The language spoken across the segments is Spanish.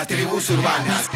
tribus urbanas.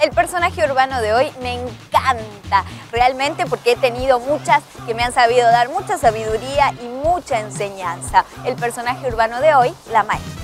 El personaje urbano de hoy me encanta, realmente porque he tenido muchas que me han sabido dar mucha sabiduría y mucha enseñanza. El personaje urbano de hoy, la maestra.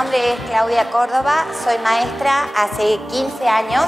Nombre es Claudia Córdoba, soy maestra hace 15 años.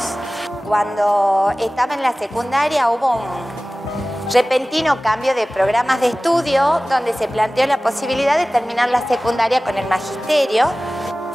Cuando estaba en la secundaria hubo un repentino cambio de programas de estudio donde se planteó la posibilidad de terminar la secundaria con el magisterio.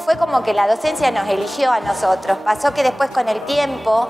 Fue como que la docencia nos eligió a nosotros. Pasó que después con el tiempo,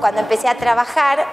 cuando empecé a trabajar,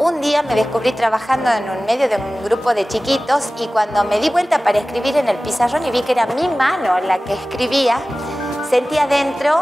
un día me descubrí trabajando en un medio de un grupo de chiquitos y cuando me di vuelta para escribir en el pizarrón y vi que era mi mano la que escribía, sentí adentro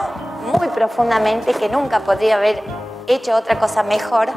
muy profundamente que nunca podría haber hecho otra cosa mejor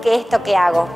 que esto que hago.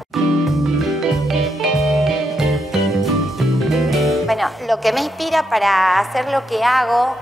Bueno, lo que me inspira para hacer lo que hago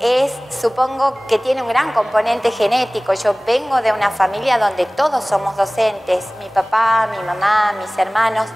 es, supongo que tiene un gran componente genético. Yo vengo de una familia donde todos somos docentes, mi papá, mi mamá, mis hermanos.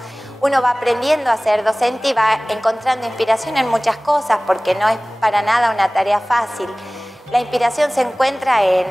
Uno va aprendiendo a ser docente y va encontrando inspiración en muchas cosas porque no es para nada una tarea fácil. La inspiración se encuentra en,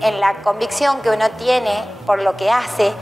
en la convicción que uno tiene por lo que hace,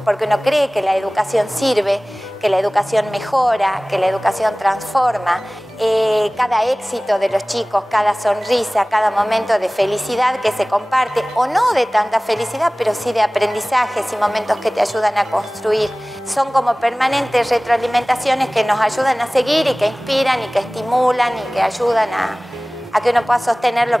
porque uno cree que la educación sirve, que la educación mejora, que la educación transforma. Eh, cada éxito de los chicos, cada sonrisa, cada momento de felicidad que se comparte, o no de tanta felicidad, pero sí de aprendizajes y momentos que te ayudan a construir. Son como permanentes retroalimentaciones que nos ayudan a seguir y que inspiran y que estimulan y que ayudan a, que uno pueda sostener lo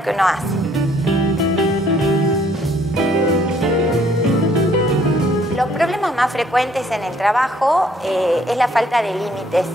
que uno hace. Los problemas más frecuentes en el trabajo eh, es la falta de límites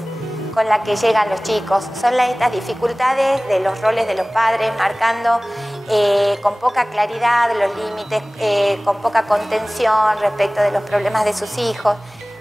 con la que llegan los chicos. Son estas dificultades de los roles de los padres, marcando eh, con poca claridad los límites, eh, con poca contención respecto de los problemas de sus hijos.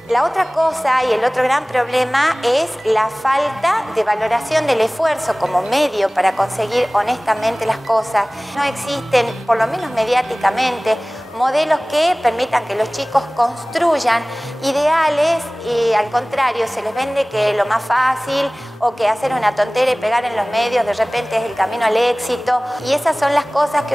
La otra cosa y el otro gran problema es la falta de valoración del esfuerzo como medio para conseguir honestamente las cosas. No existen, por lo menos mediáticamente, modelos que permitan que los chicos construyan ideales y al contrario se les vende que lo más fácil o que hacer una tontera y pegar en los medios de repente es el camino al éxito y esas son las cosas que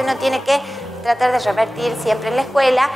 uno tiene que tratar de revertir siempre en la escuela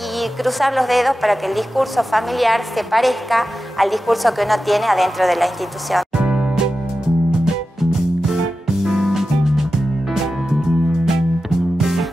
y cruzar los dedos para que el discurso familiar se parezca al discurso que uno tiene adentro de la institución.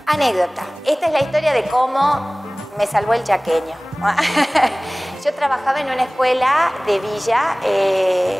Anécdota. Esta es la historia de cómo me salvó el chaqueño. Yo trabajaba en una escuela de Villa, eh,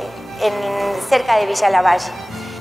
cerca de Villa Lavalle.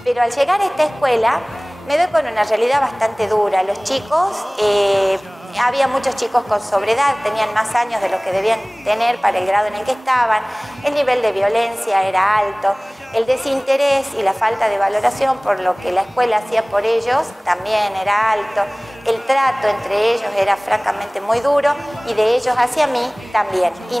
Pero al llegar a esta escuela me doy con una realidad bastante dura. Los chicos, eh, había muchos chicos con sobredad, tenían más años de lo que debían tener para el grado en el que estaban, el nivel de violencia era alto, el desinterés y la falta de valoración por lo que la escuela hacía por ellos también era alto, el trato entre ellos era francamente muy duro y de ellos hacia mí también. Y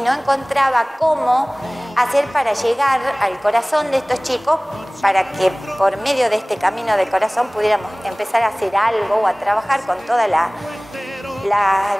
no encontraba cómo hacer para llegar al corazón de estos chicos para que por medio de este camino del corazón pudiéramos empezar a hacer algo o a trabajar con todas las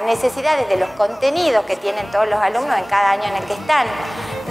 necesidades de los contenidos que tienen todos los alumnos en cada año en el que están.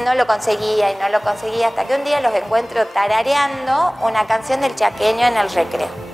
No lo conseguía y no lo conseguía hasta que un día los encuentro tarareando una canción del chaqueño en el recreo.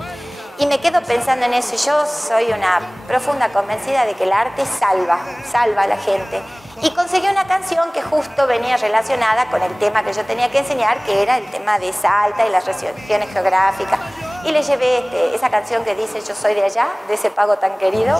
Y me quedo pensando en eso. Yo soy una profunda convencida de que el arte salva, salva a la gente. Y conseguí una canción que justo venía relacionada con el tema que yo tenía que enseñar, que era el tema de Salta y las regiones geográficas. Y le llevé este, esa canción que dice Yo soy de allá, de ese pago tan querido.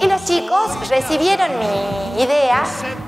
Y los chicos recibieron mi idea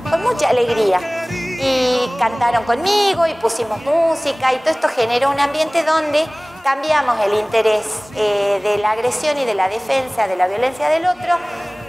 con mucha alegría y cantaron conmigo y pusimos música y todo esto generó un ambiente donde cambiamos el interés eh, de la agresión y de la defensa de la violencia del otro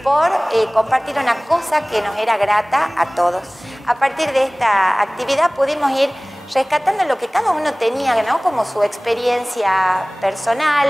por eh, compartir una cosa que nos era grata a todos. A partir de esta actividad pudimos ir rescatando lo que cada uno tenía, como su experiencia personal,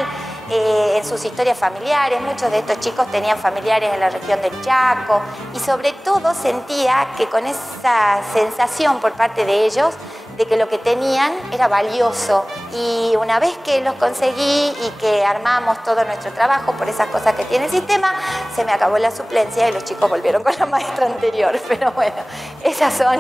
eh, en sus historias familiares. Muchos de estos chicos tenían familiares en la región del Chaco y sobre todo sentía que con esa sensación por parte de ellos de que lo que tenían era valioso. Y una vez que los conseguí y que armamos todo nuestro trabajo por esas cosas que tiene el sistema, se me acabó la suplencia y los chicos volvieron con la maestra anterior. Pero bueno, esas son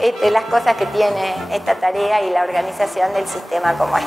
este, las cosas que tiene esta tarea y la organización del sistema como es.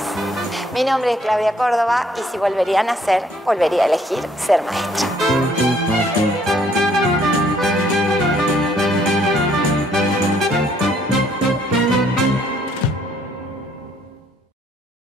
Mi nombre es Claudia Córdoba y si volvería a nacer, volvería a elegir ser maestra.